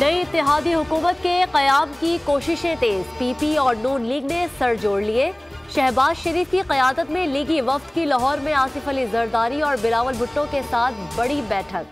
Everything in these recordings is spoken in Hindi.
नई इतिहादी हुकूमत के क्याम की कोशिशें तेज। पीपी और नून लीग ने सर जोड़ लिए। शहबाज शरीफ की क्यादत में लीगी वफ्त की लाहौर में आसिफ अली जरदारी और बिलावल भुट्टो के साथ बड़ी बैठक।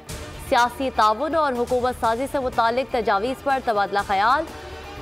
सियासी ताउन और हुकूमत साजी से मुतल तजावीज़ पर तबादला ख्याल।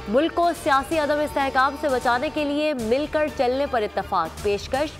मुल्क को सियासी अदम इसकाम से बचाने के लिए मिलकर चलने पर इतफाक पेशकश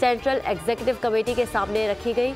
सेंट्रल एग्जीक्यूटिव कमेटी के सामने रखी गई।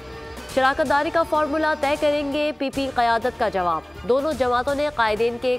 शराकतदारी का फार्मूला तय करेंगे पीपी क़यादत का जवाब। दोनों जमातों ने कायदीन के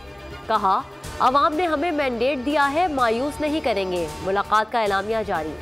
कहा अवाम ने हमें मैंडेट दिया है, मायूस नहीं करेंगे। मुलाकात का एलामिया जारी।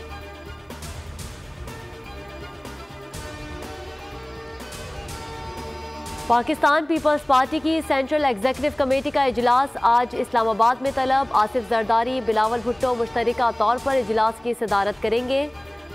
पाकिस्तान पीपल्स पार्टी की सेंट्रल एग्जीक्यूटिव कमेटी का इजलास आज इस्लामाबाद में तलब। आसिफ जरदारी, बिलावल भुट्टो मुश्तरका तौर पर इजलास की सदारत करेंगे।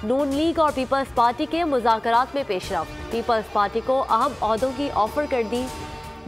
नून लीग और पीपल्स पार्टी के मुजाकरात में पेशरफ। पीपल्स पार्टी को अहम अहदों की ऑफ़र कर दी।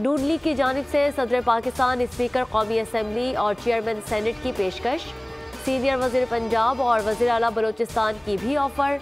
नून लीग की जानब से सदर पाकिस्तान स्पीकर कौमी असम्बली और चेयरमैन सेनेट की पेशकश, सीनियर वज़ीर पंजाब और वज़ीर अला बलोचिस्तान की भी ऑफ़र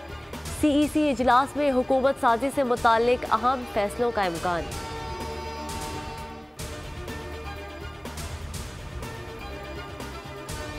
सी ई सी इजलास में हुकूमत साजी से मुतल अहम फैसलों का इम्कान।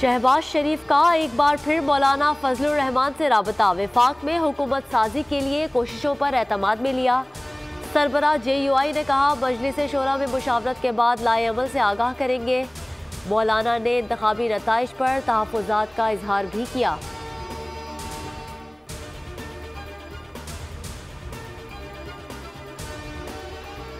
शहबाज शरीफ का एक बार फिर मौलाना फजल रहमान से रबता। विफाक में हुकूमत साजी के लिए कोशिशों पर एतमाद में लिया। सरबरा जे यू आई ने कहा, मजलिस शोरा में मुशावरत के बाद लाएमल से आगाह करेंगे। मौलाना ने इंतबी नतज पर तहफ़ात का इजहार भी किया।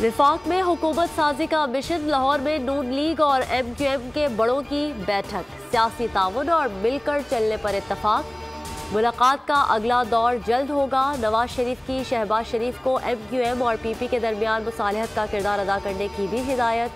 विफाक में हुकूमत साजी का मिशन लाहौर में नून लीग और एम क्यू एम के बड़ों की बैठक। सियासी ताउन और मिलकर चलने पर इतफाक मुलाकात का अगला दौर जल्द होगा। नवाज़ शरीफ की शहबाज शरीफ को एम क्यू एम और पी पी के दरमियान मुसालहत का किरदार अदा करने की भी हिदायत।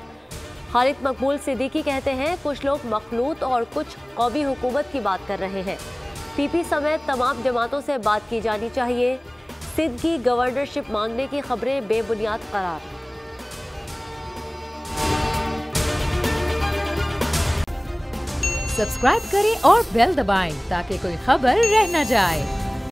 खालिद मकबूल सिद्दीकी कहते हैं, कुछ लोग मखलूत और कुछ कौमी हुकूमत की बात कर रहे हैं। पी पी समेत तमाम जमातों से बात की जानी चाहिए। सिंध की गवर्नरशिप मांगने की खबरें बेबुनियाद करार। सब्सक्राइब करें और बेल दबाएँ ताकि कोई खबर रह न जाए।